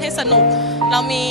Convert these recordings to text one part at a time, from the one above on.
นให้สนุก เรามี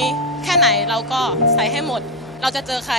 แค่ไหนเราก็ใส่ให้หมด เราจะเจอใคร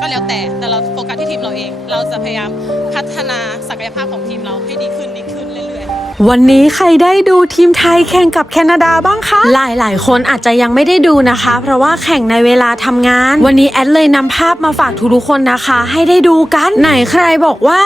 ก็แล้วแต่แต่เราโฟกัสที่ทีมเราเอง เราจะพยายามพัฒนาศักยภาพของทีมเราให้ดีขึ้นดีขึ้นเรื่อยๆวันนี้ใครได้ดูทีมไทยแข่งกับแคนาดาบ้างคะ หลายหลายๆคนอาจจะยังไม่ได้ดูนะคะ เพราะว่าแข่งในเวลาทำงาน วันนี้แอดเลยนำภาพมาฝากทุกๆคนนะคะ ให้ได้ดูกัน ไหนใครบอกว่า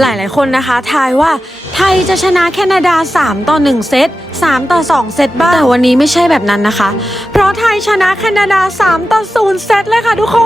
หลายๆคนนะคะ ทายว่าไทยจะชนะแคนาดา 3 ต่อ 1 เซต 3 ต่อ 2 เซตบ้าง แต่วันนี้ไม่ใช่แบบนั้นนะคะ เพราะไทยชนะแคนาดา 3 ต่อ 0 เซตเลยค่ะทุกค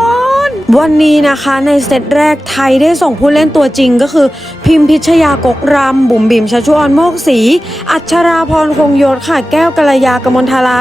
น วันนี้นะคะในเซตแรกไทยได้ส่งผู้เล่นตัวจริงก็คือ พิมพิชยากกรำบุ๋มบิมชัชวอนโมกศรีอัชราพรคงยศค่ะแก้วกัลยากมลทารา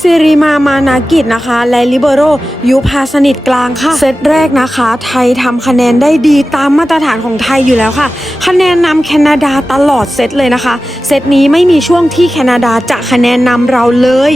สิริมามานากิจนะคะ และลิเบโรยุพาสนิทกลางค่ะ เซตแรกนะคะ ไทยทำคะแนนได้ดีตามมาตรฐานของไทยอยู่แล้วค่ะ คะแนนนำแคนาดาตลอดเซตเลยนะคะ เซตนี้ไม่มีช่วงที่แคนาดาจะคะแนนนำเราเลย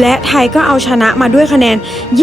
และไทยก็เอาชนะมาด้วยคะแนน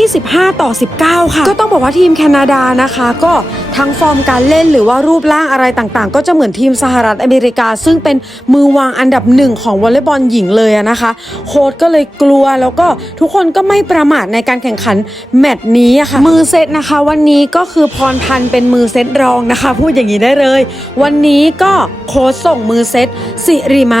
25 ต่อ 19 ค่ะ ก็ต้องบอกว่าทีมแคนาดานะคะ ก็ทั้งฟอร์มการเล่นหรือว่ารูปร่างอะไรต่างๆ ก็จะเหมือนทีมสหรัฐอเมริกา ซึ่งเป็นมือวางอันดับหนึ่งของวอลเลย์บอลหญิงเลยนะคะ โค้ชก็เลยกลัวแล้วก็ทุกคนก็ไม่ประมาทในการแข่งขันแมตช์นี้ค่ะ มือเซตนะคะ วันนี้ก็คือพรพันธ์เป็นมือเซตรองนะคะ พูดอย่างนี้ได้เลย วันนี้ก็โค้ชส่งมือเซตสิริมา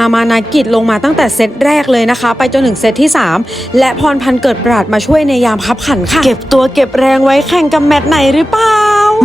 มานากิจลงมาตั้งแต่เซตแรกเลยนะคะ ไปจนถึงเซตที่ 3 และพรพันธ์เกิดปราดมาช่วยในยามคับขันค่ะ เก็บตัวเก็บแรงไว้แข่งกับแมตช์ไหนหรือเปล่า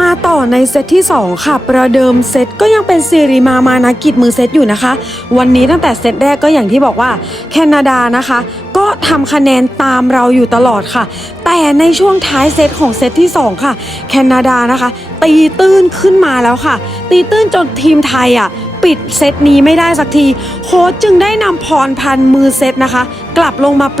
มาต่อในเซตที่ 2 ค่ะ ประเดิมเซตก็ยังเป็นสิริมามานากิจมือเซตอยู่นะคะ วันนี้ตั้งแต่เซตแรกก็อย่างที่บอกว่าแคนาดานะคะ ก็ทำคะแนนตามเราอยู่ตลอดค่ะ แต่ในช่วงท้ายเซตของเซตที่ 2 ค่ะ แคนาดานะคะ ตีตื้นขึ้นมาแล้วค่ะ ตีตื้นจนทีมไทยอะ ปิดเซตนี้ไม่ได้สักที โค้ชจึงได้นำพรพันมือเซตนะคะ กลับลงมาเป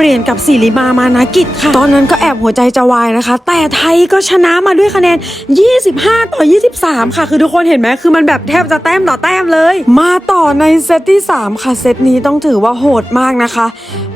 ลี่ยนกับศิริมามานากิจค่ะ ตอนนั้นก็แอบหัวใจจะวายนะคะ แต่ไทยก็ชนะมาด้วยคะแนน 25 ต่อ 23 ค่ะ คือทุกคนเห็นไหมคือมันแบบแทบจะแต้มต่อแต้มเลย มาต่อในเซตที่ 3 ค่ะเซตนี้ต้องถือว่าโหดมากนะคะ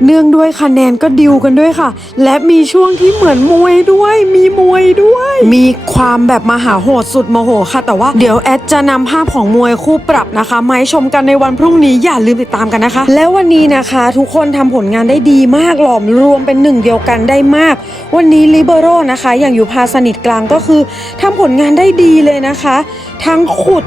เนื่องด้วยคะแนนก็ดิวกันด้วยค่ะ และมีช่วงที่เหมือนมวยด้วย มีมวยด้วย มีความแบบมหาโหดสุดโมโหค่ะ แต่ว่าเดี๋ยวแอดจะนำภาพของมวยคู่ปรับนะคะมาให้ชมกันในวันพรุ่งนี้อย่าลืมติดตามกันนะคะ แล้ววันนี้นะคะ ทุกคนทำผลงานได้ดีมากหลอมรวมเป็นหนึ่งเดียวกันได้มาก วันนี้ลิเบโรนะคะ อย่างอยู่พาสนิทกลางก็คือทำผลงานได้ดีเลยนะคะ ทั้งขุด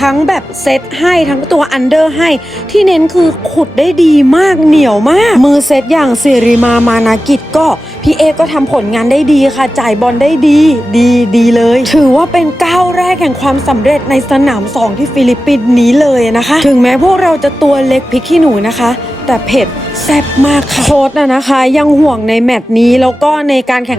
ทั้งแบบเซตให้ทั้งตัวอันเดอร์ให้ ที่เน้นคือขุดได้ดีมากเหนียวมาก มือเซตอย่างสิริมามานากิจก็ พี่เอก็ทำผลงานได้ดีค่ะ จ่ายบอลได้ดีดีดีเลย ถือว่าเป็นก้าวแรกแห่งความสำเร็จในสนามสองที่ฟิลิปปินส์นี้เลยนะคะ ถึงแม้พวกเราจะตัวเล็กพริกขี้หนูนะคะแต่เผ็ดแซ่บมากค่ะโค้ดนะนะคะ ยังห่วงในแมตช์นี้แล้วก็ในการแข่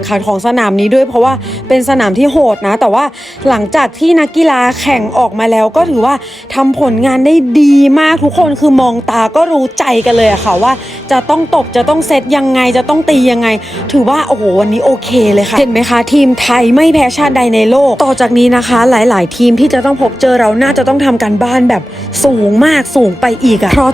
งขันของสนามนี้ด้วย เพราะว่าเป็นสนามที่โหดนะ แต่ว่าหลังจากที่นักกีฬาแข่งออกมาแล้ว ก็ถือว่าทำผลงานได้ดีมากทุกคนคือมองตาก็รู้ใจกันเลยอะค่ะว่าจะต้องตบจะต้องเซตยังไงจะต้องตียังไงถือว่าโอ้โหวันนี้โอเคเลยค่ะ เห็นไหมคะ ทีมไทยไม่แพ้ชาติใดในโลก ต่อจากนี้นะคะ หลาย ๆ ทีมที่จะต้องพบเจอเราน่าจะต้องทำการบ้านแบบสูงมากสูงไปอีกอะเพราะ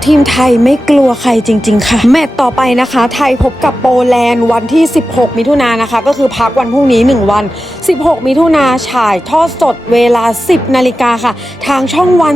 ทีมไทยไม่กลัวใครจริง ๆ ค่ะ แมตต์ต่อไปนะคะ ไทยพบกับโปแลนด์วันที่ 16 มิถุนายนนะคะ ก็คือพักวันพรุ่งนี้ 1 วัน 16 มิถุนาฉายทอดสดเวลา 10 นาฬิกาค่ะ ทางช่องวัน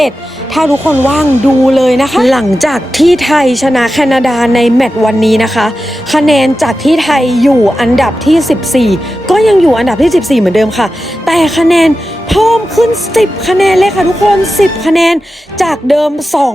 31 ถ้าทุกคนว่างดูเลยนะคะ หลังจากที่ไทยชนะแคนาดาในแมตช์วันนี้นะคะ คะแนนจากที่ไทยอยู่อันดับที่ 14 ก็ยังอยู่อันดับที่ 14 เหมือนเดิมค่ะ แต่คะแนนเพิ่มขึ้น 10 คะแนนเลยค่ะทุกคน 10 คะแนนจากเดิม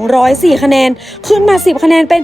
204 คะแนน ขึ้นมา 10 คะแนนเป็น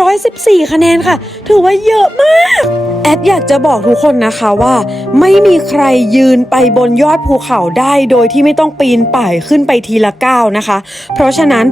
214 คะแนนค่ะ ถือว่าเยอะมาก แอดอยากจะบอกทุกคนนะคะว่า ไม่มีใครยืนไปบนยอดภูเขาได้โดยที่ไม่ต้องปีนป่ายขึ้นไปทีละก้าวนะคะ เพราะฉะนั้น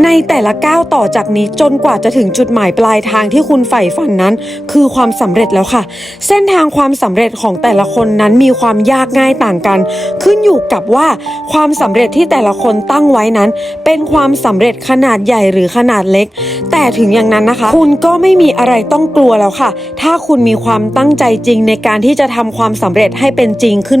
ในแต่ละก้าวต่อจากนี้จนกว่าจะถึงจุดหมายปลายทางที่คุณใฝ่ฝันนั้น คือความสำเร็จแล้วค่ะ เส้นทางความสำเร็จของแต่ละคนนั้นมีความยากง่ายต่างกัน ขึ้นอยู่กับว่าความสำเร็จที่แต่ละคนตั้งไว้นั้น เป็นความสำเร็จขนาดใหญ่หรือขนาดเล็ก แต่ถึงอย่างนั้นนะคะ คุณก็ไม่มีอะไรต้องกลัวแล้วค่ะ ถ้าคุณมีความตั้งใจจริงในการที่จะทำความสำเร็จให้เป็นจริงขึ้น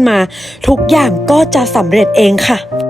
มา ทุกอย่างก็จะสำเร็จเองค่ะ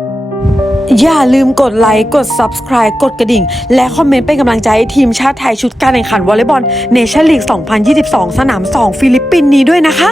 อย่าลืมกดไลค์ กด Subscribe กดกระดิ่ง และคอมเมนต์เป็นกำลังใจให้ทีมชาติไทยชุดการแข่งขันวอลเลย์บอลเนชั่นลีก 2022 สนาม 2 ฟิลิปปินส์นี้ด้วยนะคะ